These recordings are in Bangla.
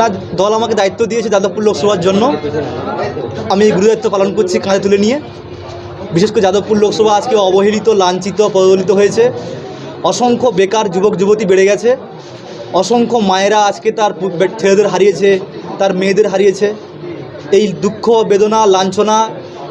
না, দল আমাকে দায়িত্ব দিয়েছে যাদবপুর লোকসভার জন্য। আমি এই গুরুদায়িত্ব পালন করছি কাঁধে তুলে নিয়ে। বিশেষ করে যাদবপুর লোকসভা আজকে অবহেলিত, লাঞ্ছিত প্রদলিত হয়েছে। অসংখ্য বেকার যুবক, যুবতী বেড়ে গেছে। অসংখ্য মায়েরা আজকে তার ছেলেদের হারিয়েছে, তার মেয়েদের হারিয়েছে। এই দুঃখ, বেদনা, লাঞ্ছনা,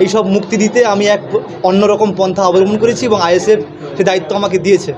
এইসব মুক্তি দিতে আমি এক অন্যরকম পন্থা অবলম্বন করেছি এবং আইএসএফ সে দায়িত্ব আমাকে দিয়েছে।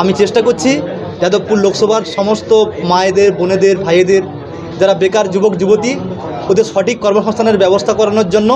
আমি চেষ্টা করছি যাদবপুর লোকসভার সমস্ত মায়েদের বোনেদের ভাইয়েদের যারা বেকার যুবক যুবতী ওদের সঠিক কর্মসংস্থানের ব্যবস্থা করানোর জন্য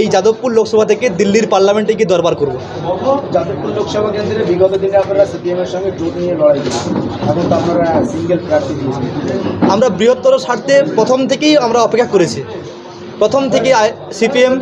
এই যাদবপুর লোকসভা থেকে দিল্লির পার্লামেন্টে গিয়ে দরবার করব। যাদবপুর লোকসভা কেন্দ্রে বিগত দিনে আপনারা সিপিএম এর সঙ্গে জোট নিয়ে লড়াই এখন তো আপনারা সিঙ্গেল প্রার্থী দিয়েছেন। আমরা বৃহত্তর স্বার্থে প্রথম থেকেই আমরা অপেক্ষা করেছি। প্রথম থেকে সিপিএম,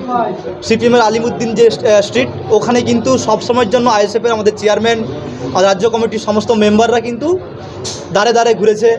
সিপিএমের আলিমুদ্দিন যে স্ট্রিট ওখানে কিন্তু সব সময়ের জন্য আইএসএফের আমাদের চেয়ারম্যান রাজ্য কমিটির সমস্ত মেম্বাররা কিন্তু দাঁড়ে দাঁড়ে ঘুরেছে।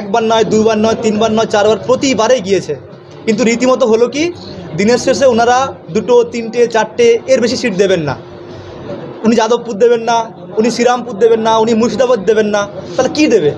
একবার নয়, দুবার নয়, তিনবার নয়, চারবার প্রতিবারে গিয়েছে। কিন্তু রীতিমতো হলো কি, দিনের শেষে ওনারা দুটো, তিনটে, চারটে, এর বেশি সিট দেবেন না। উনি যাদবপুর দেবেন না, উনি শ্রীরামপুর দেবেন না, উনি মুর্শিদাবাদ দেবেন না, তাহলে কি দেবে?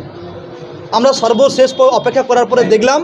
আমরা সর্বশেষ অপেক্ষা করার পরে দেখলাম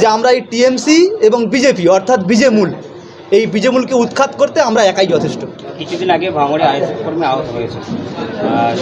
যে আমরা এই টিএমসি এবং বিজেপি অর্থাৎ বিজেমূল এই বিজেমূলকে উৎখাত করতে আমরা একাই যথেষ্ট। কিছুদিন আগে ভাঙড়ে আইএসএফ কর্মী আহত হয়েছে।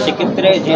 সেক্ষেত্রে যে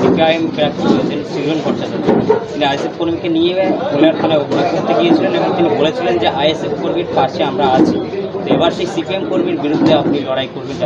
সিপিআইএম প্রার্থী হয়েছেন সৃজন ভট্টাচার্য তিনি আইএসএফ কর্মীকে নিয়ে গোলার থানায় অভিযোগ করতে গিয়েছিলেন এবং তিনি বলেছিলেন যে আইএসএফ কর্মীর পাশে আমরা আছি। এবার সেই সিপিএম কর্মীর বিরুদ্ধে আপনি লড়াই করবেন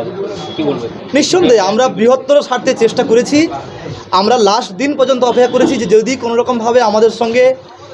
কি বলবেন? নিঃসন্দেহে আমরা বৃহত্তর স্বার্থে চেষ্টা করেছি। আমরা লাস্ট দিন পর্যন্ত অপেক্ষা করেছি যে যদি কোনোরকমভাবে আমাদের সঙ্গে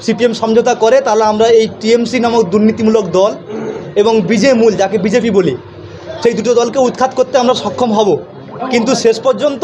সিপিএম সমঝোতা করে তাহলে আমরা এই টিএমসি নামক দুর্নীতিমূলক দল এবং বিজে মূল যাকে বিজেপি বলি সেই দুটো দলকে উৎখাত করতে আমরা সক্ষম হব। কিন্তু শেষ পর্যন্ত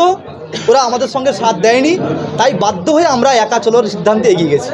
ওরা আমাদের সঙ্গে সাথ দেয়নি তাই বাধ্য হয়ে আমরা একা চলার সিদ্ধান্তে এগিয়ে গেছি।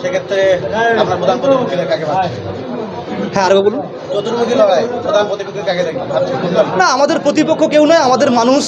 সেক্ষেত্রে আপনার প্রধান প্রতিপক্ষের কাকে হ্যাঁ আরও বলুন। চতুর্মুখী লড়াই প্রধান কাকে? না আমাদের প্রতিপক্ষ কেউ নয় আমাদের মানুষ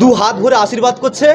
দু হাত ভরে আশীর্বাদ করছে।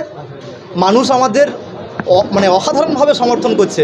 মানুষ আমাদের মানে অসাধারণভাবে সমর্থন করছে।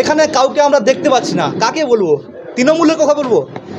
এখানে কাউকে আমরা দেখতে পাচ্ছি না। কাকে বলব? তৃণমূলের কথা বলব?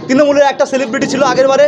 তৃণমূলের একটা সেলিব্রিটি ছিল আগের বারে।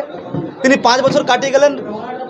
তিনি পাঁচ বছর কাটিয়ে গেলেন।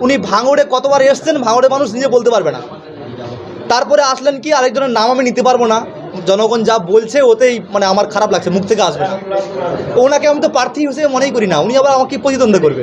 উনি ভাঙড়ে কতবার এসছেন, ভাঙড়ে মানুষ নিজে বলতে পারবে না। তারপরে আসলেন কি, আরেকজনের নাম আমি নিতে পারব না। জনগণ যা বলছে, ওতেই মানে আমার খারাপ লাগছে, মুখ থেকে আসবে না। ওনাকে আমি তো প্রার্থী হিসেবে মনেই করি না। উনি আবার আমাকে প্রতিদ্বন্দ্ব করবে।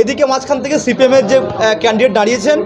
এদিকে মাঝখান থেকে সিপিএমের যে ক্যান্ডিডেট দাঁড়িয়েছেন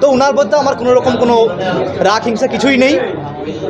তো ওনার মধ্যে আমার কোনো রকম কোনো রাগ হিংসা কিছুই নেই।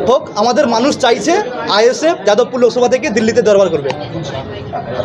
হোক আমাদের মানুষ চাইছে আইএসএফ যাদবপুর লোকসভা থেকে দিল্লিতে দরবার করবে।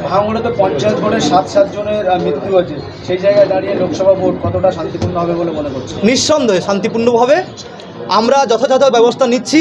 ভাঙড়ে পঞ্চায়েত ভোটে সাত সাত জনের মৃত্যু হয়েছে। সেই জায়গায় দাঁড়িয়ে লোকসভা ভোট কতটা শান্তিপূর্ণ হবে বলে মনে করছেন? নিঃসন্দেহে শান্তিপূর্ণভাবে। আমরা যথাযথ ব্যবস্থা নিচ্ছি।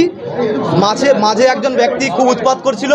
মাঝে মাঝে একজন ব্যক্তি খুব উৎপাত করছিল।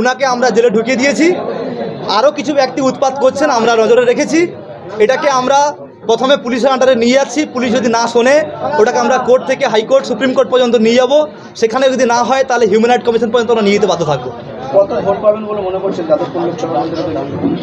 উনাকে আমরা জেলে ঢুকিয়ে দিয়েছি। আরও কিছু ব্যক্তি উৎপাত করছেন আমরা নজরে রেখেছি। এটাকে আমরা প্রথমে পুলিশের আন্ডারে নিয়ে যাচ্ছি। পুলিশ যদি না শোনে ওটাকে আমরা কোর্ট থেকে হাইকোর্ট সুপ্রিম কোর্ট পর্যন্ত নিয়ে যাব। সেখানে যদি না হয় তাহলে হিউম্যান রাইট কমিশন পর্যন্ত আমরা নিয়ে যেতে বাধ্য থাকব।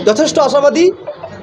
যথেষ্ট আশাবাদী।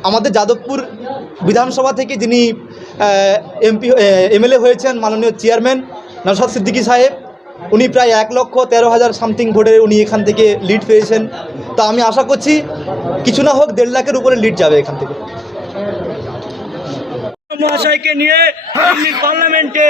আমাদের যাদবপুর বিধানসভা থেকে যিনি এমপি এমএলএ হয়েছেন মাননীয় চেয়ারম্যান নরসাদ সিদ্দিকী সাহেব উনি প্রায় এক লক্ষ তেরো হাজার সামথিং ভোটে উনি এখান থেকে লিড পেয়েছেন। তা আমি আশা করছি কিছু না হোক দেড় লাখের উপরে লিড যাবে এখান থেকে। মহাশয়কে নিয়ে পার্লামেন্টে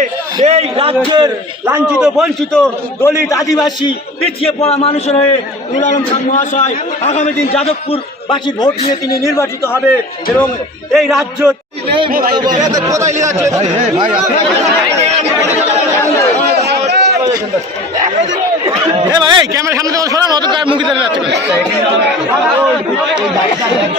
এই রাজ্যের লাঞ্ছিত বঞ্চিত দলিত আদিবাসী পিছিয়ে পড়া মানুষের হয়ে নুর আলম খান মহাশয় আগামী দিন যাদবপুর বাসীর ভোট নিয়ে তিনি নির্বাচিত হবে এবং এই রাজ্য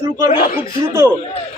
শুরু করব খুব দ্রুত।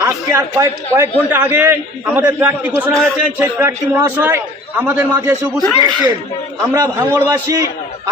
আজকে আর কয়েক কয়েক ঘণ্টা আগে আমাদের প্রার্থী ঘোষণা হয়েছেন সেই প্রার্থী মহাশয় আমাদের মাঝে এসে উপস্থিত হয়েছেন। আমরা ভাঙড়বাসী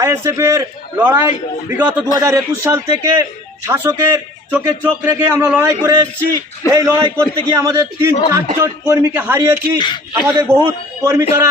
আইএসএফ এর লড়াই বিগত দু হাজার একুশ সাল থেকে শাসকের চোখে চোখ রেখে আমরা লড়াই করে এসেছি। এই লড়াই করতে গিয়ে আমাদের তিন, চারজন কর্মীকে হারিয়েছি। আমাদের বহুত কর্মী তারা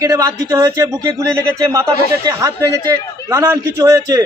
কেটে বাদ দিতে হয়েছে, বুকে গুলি লেগেছে, মাথা ফেটেছে, হাত ভেঙেছে, নানান কিছু হয়েছে।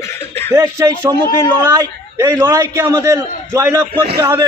বেশ সেই সম্মুখীন লড়াই। এই লড়াইকে আমাদের জয়লাভ করতে হবে।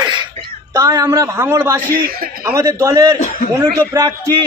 তাই আমরা ভাঙড়বাসী, আমাদের দলের মনোনীত প্রার্থী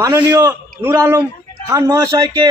মাননীয় নূর আলম খান মহাশয়কে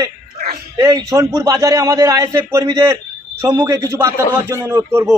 এই সোনপুর বাজারে আমাদের আইএসএফ কর্মীদের সম্মুখে কিছু বার্তা দেওয়ার জন্য অনুরোধ করব।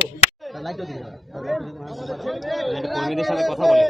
কর্মীদের সাথে কথা বলে।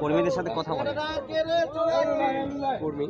কর্মীদের সাথে কথা বলে। কর্মী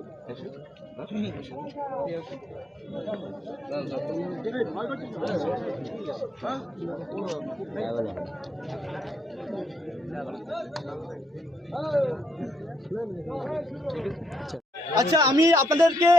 আচ্ছা আমি আপনাদেরকে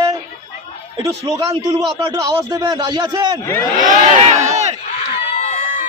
একটু স্লোগান তুলবো। আপনারা একটু আওয়াজ দেবেন। রাজি আছেন?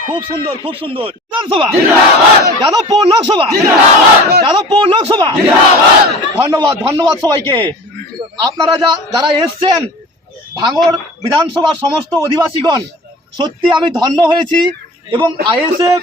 খুব সুন্দর খুব সুন্দর। বিধানসভা যাদবপুর লোকসভা? যাদবপুর লোকসভা? ধন্যবাদ ধন্যবাদ সবাইকে। আপনারা যা যারা এসছেন ভাঙর বিধানসভার সমস্ত অধিবাসীগণ, সত্যি আমি ধন্য হয়েছি এবং আইএসএফ,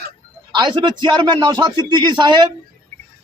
আইএসএফের চেয়ারম্যান নওশাদ সিদ্দিকী সাহেব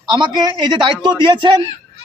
আমাকে এই যে দায়িত্ব দিয়েছেন,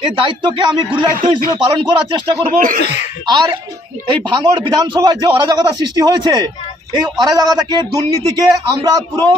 এই দায়িত্বকে আমি গুরু দায়িত্ব হিসেবে পালন করার চেষ্টা করব। আর এই ভাঙড় বিধানসভায় যে অরাজকতা সৃষ্টি হয়েছে এই অরাজকতাকে, দুর্নীতিকে আমরা পুরো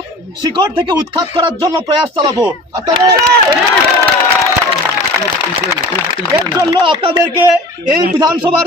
শিকড় থেকে উৎখাত করার জন্য প্রয়াস চালাবো। এর জন্য আপনাদেরকে এই বিধানসভার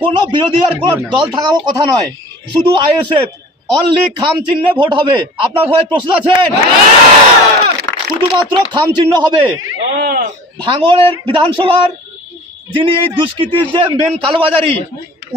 কোনো বিরোধী আর কোনো দল থাকার কথা নয়। শুধু আইএসএফ অনলি খাম চিহ্নে ভোট হবে। আপনার সবাই প্রস্তুত আছেন শুধুমাত্র খাম চিহ্ন হবে। ভাঙড়ের বিধানসভার যিনি এই দুষ্কৃতির যে মেন কালোবাজারি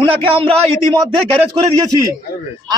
উনাকে আমরা ইতিমধ্যে গ্যারেজ করে দিয়েছি।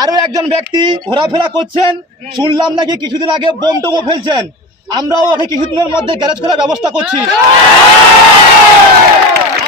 আরও একজন ব্যক্তি ঘোরাফেরা করছেন, শুনলাম নাকি কিছুদিন আগে বোম টোমো ফেলছেন। আমরাও ওকে কিছুদিনের মধ্যে গ্যারেজ করার ব্যবস্থা করছি।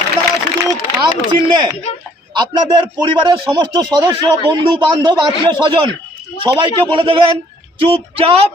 আপনারা শুধু খাম চিহ্নে আপনাদের পরিবারের সমস্ত সদস্য, বন্ধু, বান্ধব, আত্মীয় স্বজন, সবাইকে বলে দেবেন, চুপচাপ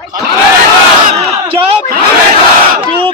চুপ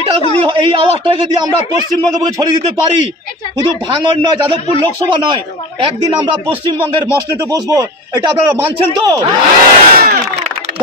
এটা যদি এই আওয়াজটা যদি আমরা পশ্চিমবঙ্গে ছড়িয়ে দিতে পারি, শুধু ভাঙড় নয়, যাদবপুর লোকসভা নয়, একদিন আমরা পশ্চিমবঙ্গের মসনেতে বসবো, এটা আপনারা মানছেন তো?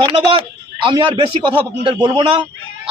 ধন্যবাদ। আমি আর বেশি কথা আপনাদের বলব না।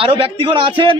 আরও ব্যক্তিগণ আছেন,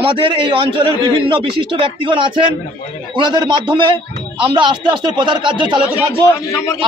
আমাদের এই অঞ্চলের বিভিন্ন বিশিষ্ট ব্যক্তিগণ আছেন ওনাদের মাধ্যমে আমরা আস্তে আস্তে প্রচার কার্য চালাতে থাকব।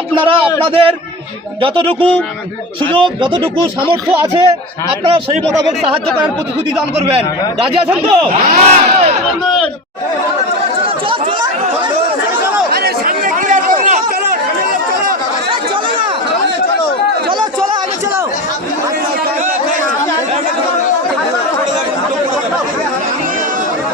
আপনারা আপনাদের যতটুকু সুযোগ, যতটুকু সামর্থ্য আছে, আপনারা সেই মোতাবেক সাহায্য করার প্রতিশ্রুতি দান করবেন। রাজি আছেন তো?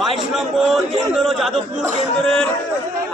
বাইশ নম্বর কেন্দ্র যাদবপুর কেন্দ্রের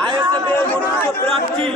আইএসএফ এর মনোনীত প্রার্থী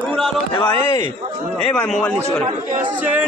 নূর আলম। ভাই এই ভাই মোবাইল নিচে করে।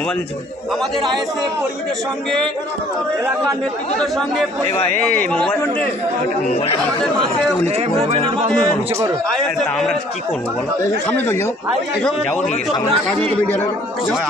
মোবাইল নিচে আমাদের আইএসএফ কর্মীদের সঙ্গে এলাকার নেতৃত্বের সঙ্গে এই ভাই এই মোবাইল আমাদের নিচে করো। তা আমরা কি করব বলো? যাব কি সামনে?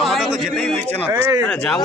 আমাদের তো যেতেই দিচ্ছে না। যাব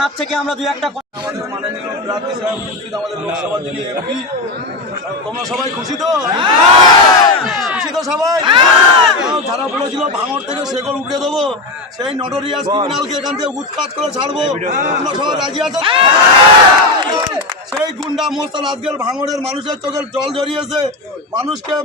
না থেকে আমরা দু একটা তোমরা সবাই খুশি তো? খুশি তো সবাই? যারা বলেছিল ভাঙর থেকে শেকড় উঠে দেবো, সেই নটোরিয়াস ক্রিমিনালকে এখান থেকে উৎখাত করে ছাড়বো। তোমরা সবাই রাজি আছো? সেই গুন্ডা মোস্তান আজকের ভাঙড়ের মানুষের চোখের জল জড়িয়েছে, মানুষকে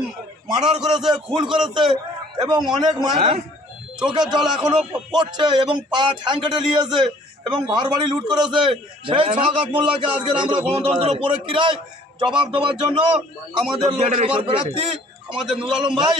মার্ডার করেছে, খুন করেছে, এবং অনেক মায়ের চোখের জল এখনও পড়ছে এবং পা ঠ্যাং কেটে নিয়েছে। এবং ঘর বাড়ি লুট করেছে। সেই সাহাগাত মোল্লাকে আজকের আমরা গণতন্ত্র প্রক্রিয়ায় জবাব দেওয়ার জন্য আমাদের লোকসভার প্রার্থী আমাদের নুর আলম ভাই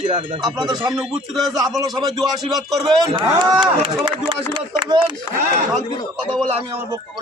আপনাদের সামনে উপস্থিত হয়েছে। আপনারা সবাই দু আশীর্বাদ করবেন। সবাই দু আশীর্বাদ করবেন। কথা বলে আমি আমার বক্তব্য